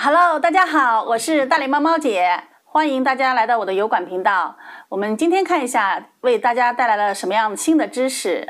Hello，大家好，我是大脸猫猫姐，欢迎大家来到我的油管频道。我们今天看一下，为大家带来了什么样新的知识。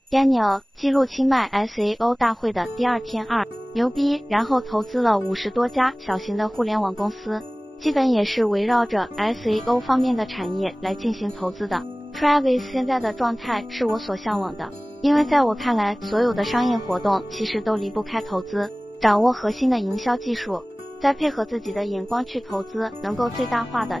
Daniel 记录清迈 SAO 大会的第二天二牛逼，然后投资了五十多家小型的互联网公司，基本也是围绕着 SAO 方面的产业来进行投资的。Travis 现在的状态是我所向往的，因为在我看来，所有的商业活动其实都离不开投资。掌握核心的营销技术，再配合自己的眼光去投资，能够最大化的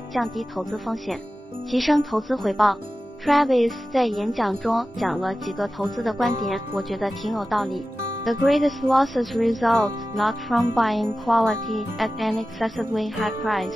降低投资风险，提升投资回报。Travis 在演讲中讲了几个投资的观点，我觉得挺有道理。The greatest losses result not from buying quality at an excessively high price,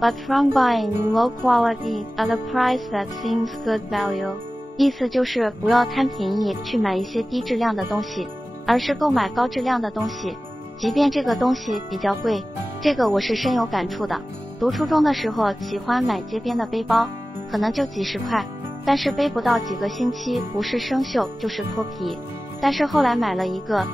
but from buying low quality at a price that seems good value。意思就是不要贪便宜去买一些低质量的东西，而是购买高质量的东西。即便这个东西比较贵，这个我是深有感触的。读初中的时候喜欢买街边的背包，可能就几十块，但是背不到几个星期，不是生锈就是脱皮。但是后来买了一个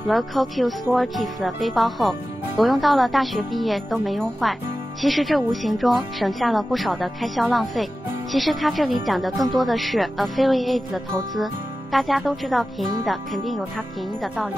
Local Q Sportive 的背包后，我用到了大学毕业都没用坏。其实这无形中省下了不少的开销浪费。其实他这里讲的更多的是 Affiliate 的投资。大家都知道便宜的肯定有它便宜的道理。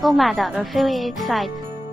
购买的 Affiliate Site。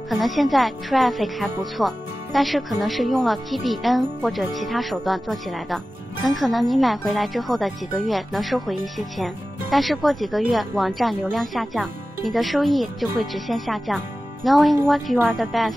可能现在 traffic 还不错，但是可能是用了 PBN 或者其他手段做起来的，很可能你买回来之后的几个月能收回一些钱，但是过几个月网站流量下降，你的收益就会直线下降。Knowing what you are the best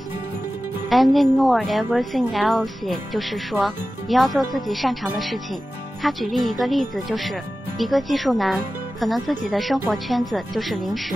and ignore everything else，也就是说你要做自己擅长的事情。他举例一个例子，就是一个技术男，可能自己的生活圈子就是零食、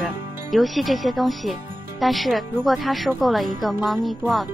游戏这些东西。但是如果他收购了一个 money blog，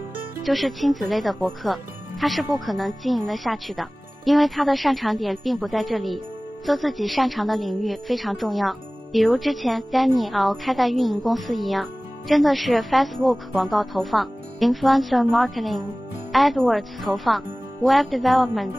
就是亲子类的博客，他是不可能经营的下去的，因为他的擅长点并不在这里。做自己擅长的领域非常重要，比如之前 Danny 熬开在运营公司一样，真的是 Facebook 广告投放、influencer marketing、AdWords 投放、Web Development、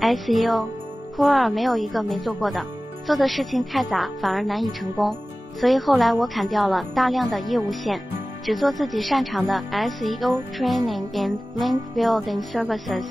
SEO、Core 没有一个没做过的，做的事情太杂，反而难以成功。所以后来我砍掉了大量的业务线，只做自己擅长的 SEO training and link building services。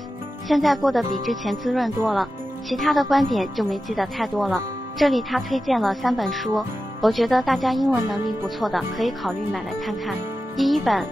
现在过得比之前滋润多了，其他的观点就没记得太多了。这里他推荐了三本书，我觉得大家英文能力不错的可以考虑买来看看。第一本《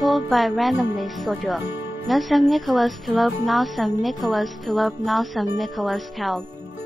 Fooled by Randomness》，作者 Nelson Nicholas Taleb Nelson Nicholas Taleb Nelson Nicholas Taleb，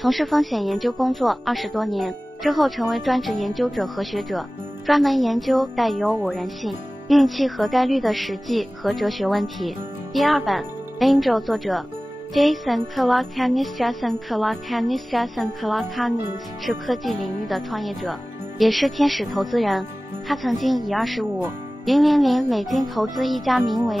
从事风险研究工作二十多年。之后成为专职研究者和学者，专门研究带有偶然性、运气和概率的实际和哲学问题。第二本《Angel》作者 Jason Calacanis Jason Calacanis Jason Calacanis 是科技领域的创业者，也是天使投资人。他曾经以二十五零零零美金投资一家名为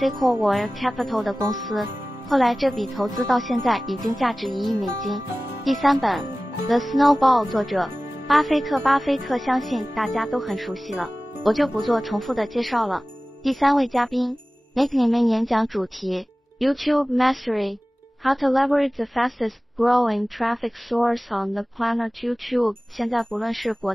Sequoia Capital 的公司，后来这笔投资到现在已经价值一亿美金。第三本《The Snowball》作者。巴菲特，巴菲特相信大家都很熟悉了，我就不做重复的介绍了。第三位嘉宾，Make 你们演讲主题，YouTube Mastery，How to leverage the fastest growing traffic source on the planet YouTube。现在不论是国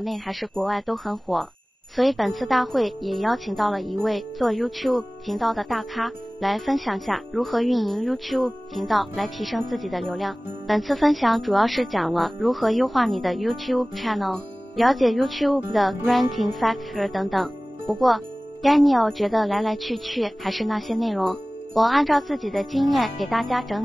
内还是国外都很火。所以本次大会也邀请到了一位做 YouTube 频道的大咖来分享下如何运营 YouTube 频道来提升自己的流量。本次分享主要是讲了如何优化你的 YouTube channel，了解 YouTube 的 ranking factor 等等。不过 Daniel 觉得来来去去还是那些内容，我按照自己的经验给大家整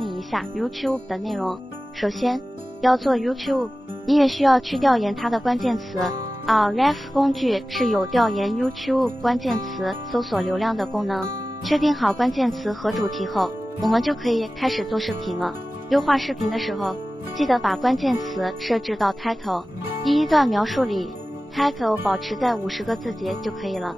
理一下 YouTube 的内容。首先要做 YouTube，你也需要去调研它的关键词。啊，Ref 工具是有调研 YouTube 关键词搜索流量的功能。确定好关键词和主题后，我们就可以开始做视频了。优化视频的时候，记得把关键词设置到 Title 第一段描述里，Title 保持在五十个字节就可以了。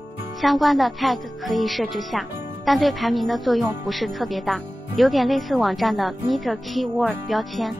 相关的 Tag 可以设置下，但对排名的作用不是特别大，有点类似网站的 Meter Keyword 标签。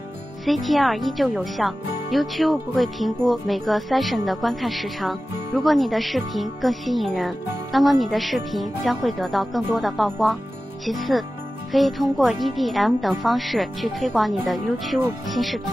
CTR 依旧有效。YouTube 会评估每个 session 的观看时长。如果你的视频更吸引人，那么你的视频将会得到更多的曝光。其次，可以通过 EDM 等方式去推广你的 YouTube 新视频，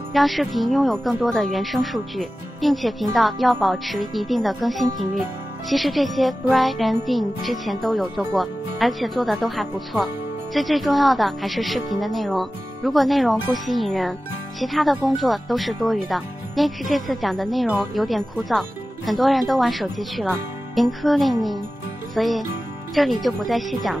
让视频拥有更多的原生数据，并且频道要保持一定的更新频率。其实这些 branding 之前都有做过，而且做的都还不错。最最重要的还是视频的内容，如果内容不吸引人，其他的工作都是多余的。Nick 这次讲的内容有点枯燥，很多人都玩手机去了，including 你所以这里就不再细讲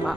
了。